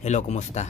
Hello, kumusta?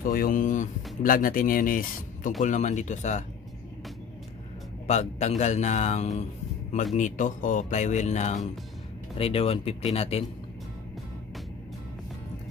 So yung vlog natin ngayon is tungkol naman dito sa pagtanggal ng magneto o flywheel ng Raider 150 natin.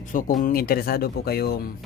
So kung interesado po kayong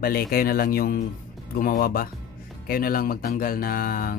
bale kayo na lang yung gumawa ba? Kayo na lang magtanggal ng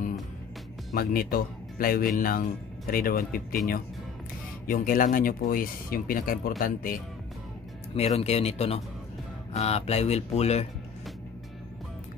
magneto flywheel ng Raider 150 nyo. Yung kailangan nyo po is yung pinaka-importante meron kayo nito no? Uh, flywheel puller.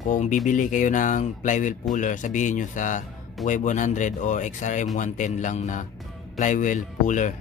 Kung bibili kayo ng flywheel puller sabihin nyo sa web 100 o XRM 110 lang na flywheel puller.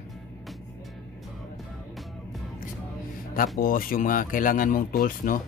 Tapos yung mga kailangan mong tools no?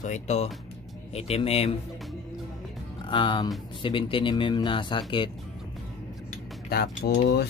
So ito 8mm um, 17mm na socket. Tapos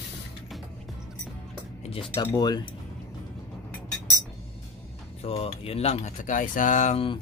adjustable So, yun lang. At saka isang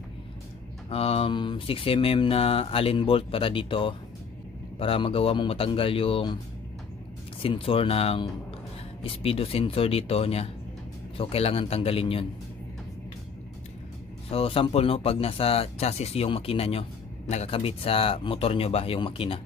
um, 6mm na allen bolt para dito para magawa mong matanggal yung sensor ng speedo sensor dito niya. So, kailangan tanggalin yun. So, sample no, pag nasa chassis yung makina nyo, nakakabit sa motor nyo ba yung makina.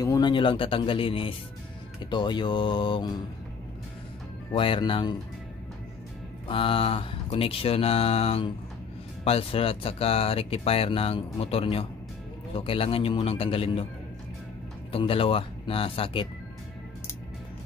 Yung una nyo lang tatanggalin is ito yung wire ng uh, connection ng pulser at saka rectifier ng motor nyo. So kailangan nyo munang tanggalin do itong dalawa na socket.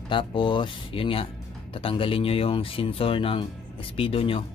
Tapos yun nga tatanggalin nyo yung sensor ng speedo nyo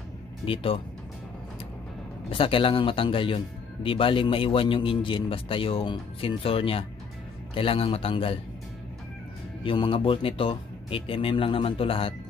dito. Basta kailangan matanggal yun. Di baling maiwan yung engine basta yung sensor nya kailangan matanggal. Yung mga bolt nito 8mm lang naman to lahat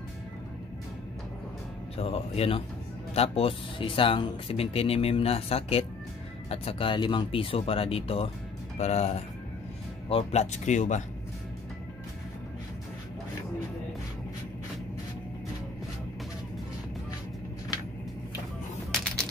So, yun o. Tapos, isang 17mm na socket at saka 5 piso para dito para or flat screw ba.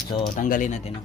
So, tanggalin natin no.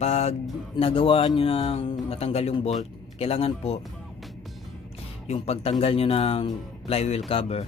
Pag nagawa nyo ng matanggal yung bolt, kailangan po yung pagtanggal nyo ng flywheel cover,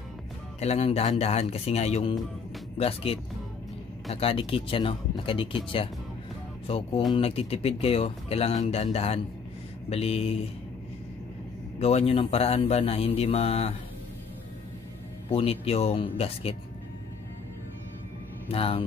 kailangan dahan-dahan kasi nga yung gasket. Nakadikit siya no? Nakadikit siya. So kung nagtitipid kayo kailangan dahan-dahan. Bali gawan nyo ng paraan ba na hindi ma punit yung gasket ng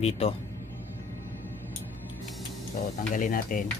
dito? So tanggalin natin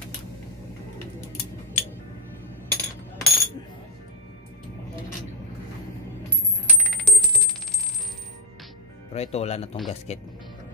pero ito wala na tong gasket.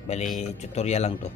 Bali tutorial lang to.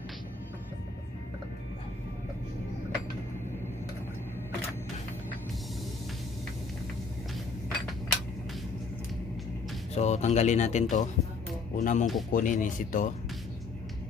So tanggalin natin to. Una mong kukunin is ito.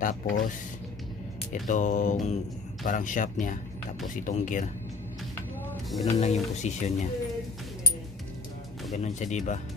Tapos itong parang shaft niya. Tapos itong gear. Ganun lang yung position niya. So ganun siya diba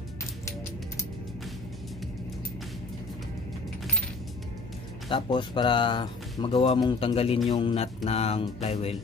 tapos para magawa mong tanggalin yung nut ng flywheel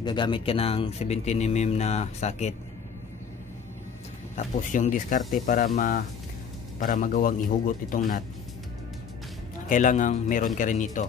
gagamit ka ng 17mm na socket. Tapos yung diskarte para ma para magawang ihugot itong nut kailangan meron ka rin ito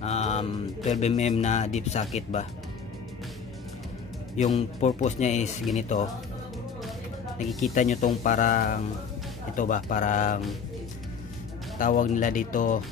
um, 12mm na deep socket ba? Yung purpose niya is ganito. Nakikita nyo tong parang ito ba? Parang tawag nila dito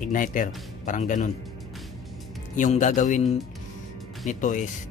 igniter. Parang ganun. Yung gagawin nito is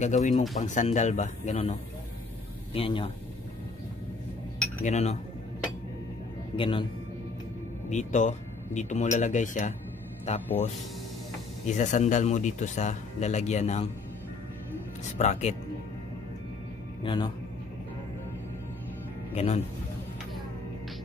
gagawin mong pang sandal ba? Ganun no? Tingnan nyo. Ganun no? Ganun. Dito dito mo lalagay siya. Tapos isasandal mo dito sa lalagyan ng sprocket. Ganun no? Ganun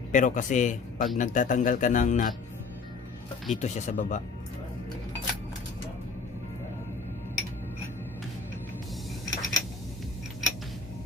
pero kasi pag nagtatanggal ka ng nut dito siya sa baba.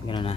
Gano'n na.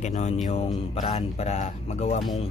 Gano'n yung paraan para magawa mong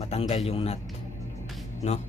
matanggal yung nut no?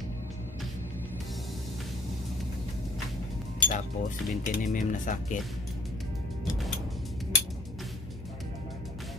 Tapos 20mm na socket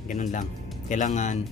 ganun lang. Kailangan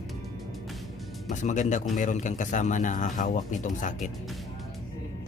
mas maganda kung meron kang kasama na hahawak nitong sakit.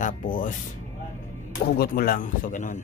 Tapos hugot mo lang. So ganun.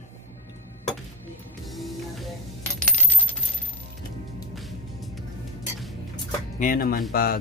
Ngayon naman pag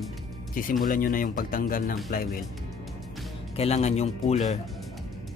sisimulan nyo na yung pagtanggal ng flywheel kailangan yung puller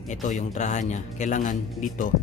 ito yung traha nya kailangan dito.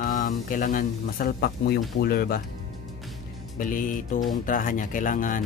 Um, kailangan masalpak mo yung puller ba bali itong traha nya kailangan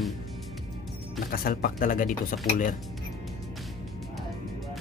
nakasalpak talaga dito sa puller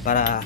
para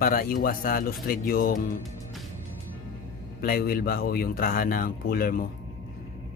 para iwas sa loose thread yung flywheel ba o yung traha ng puller mo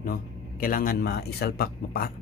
no? Kailangan maisalpak mo pa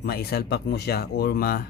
maisalpak mo siya or ma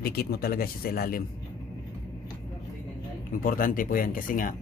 dikit mo talaga siya sa ilalim. Importante po yan kasi nga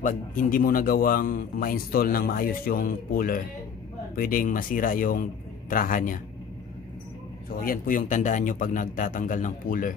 pag hindi mo nagawang ma-install ng maayos yung puller pwedeng masira yung traha niya. So yan po yung tandaan nyo pag nagtatanggal ng puller.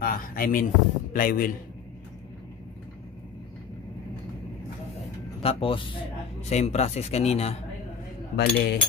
Ah I mean flywheel. Tapos same process kanina. Bale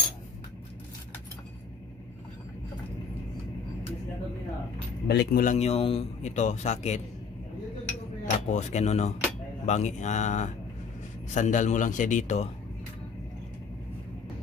balik mo lang yung ito sakit tapos ganun no? Bangi uh, sandal mo lang siya dito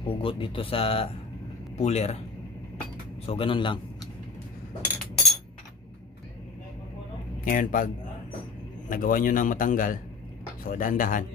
hugot dito sa puller. So ganun lang. Ngayon pag nagawa nyo ng matanggal so dahan-dahan.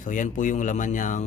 So yan po yung laman ng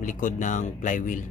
likod ng flywheel.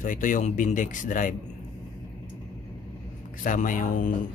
So ito yung bindex drive. Kasama yung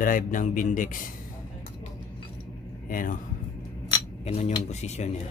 drive ng bindex. Yan o ganun yung posisyon niya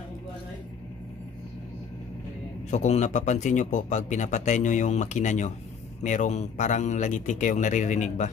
so kung napapansin nyo po pag pinapatay nyo yung makina nyo merong parang lagitik kayong naririnig ba?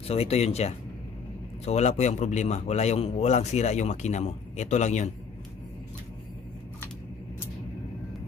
So ito yun siya. So wala po yung problema. Wala yung, walang sira yung makina mo. Ito lang yun.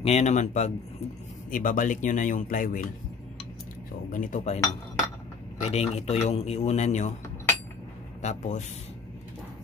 Ngayon naman pag ibabalik nyo na yung flywheel so ganito pa rin. Pwedeng ito yung iunan nyo tapos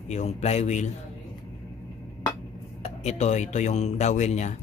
yung flywheel ito ito yung dowel nya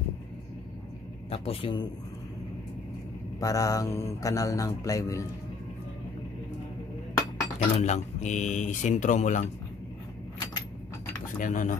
tapos yung parang kanal ng flywheel. Ganun lang. Isintro mo lang. Tapos ganun no?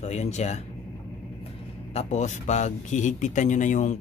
So yun siya. Tapos pag hihigpitan nyo na yung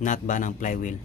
nut ba ng flywheel.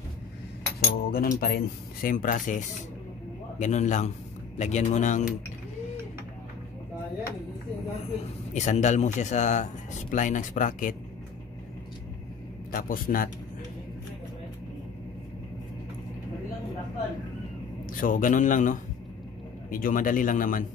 So ganun pa rin. Same process. Ganun lang. Lagyan mo ng isandal mo siya sa spline ng sprocket tapos nut so ganun lang no? Medyo madali lang naman.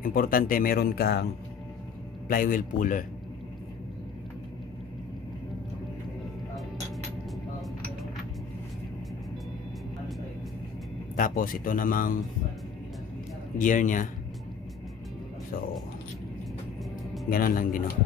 Importante meron kang flywheel puller. Tapos ito namang gear nya so ganun lang din oh.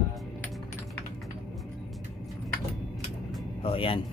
Oh yan.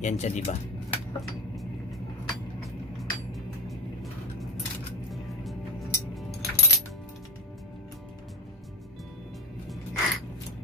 Yan siya diba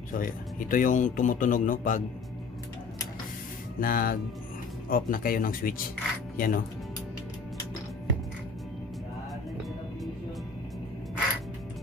so ito yung tumutunog no? Pag nag off na kayo ng switch. Yan no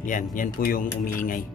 yan yan po yung umiingay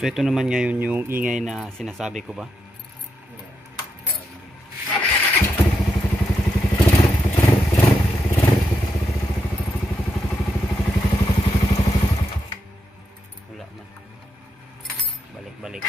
so ito naman ngayon yung ingay na sinasabi ko ba wala na balik balik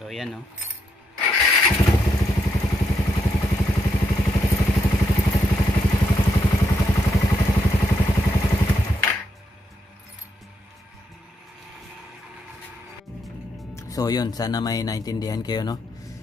so yan no So yun, sana may naintindihan kayo no.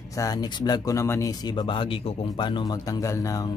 Sa next vlog ko naman is ibabahagi ko kung paano magtanggal ng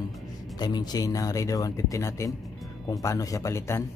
timing chain ng Raider 150 natin, kung paano siya palitan.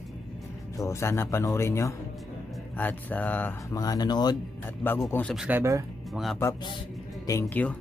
So sana panoorin nyo. At sa mga nanood at bago kong subscriber, mga paps, thank you.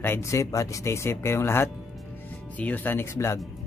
Ride safe at stay safe kayong lahat. See you sa next vlog.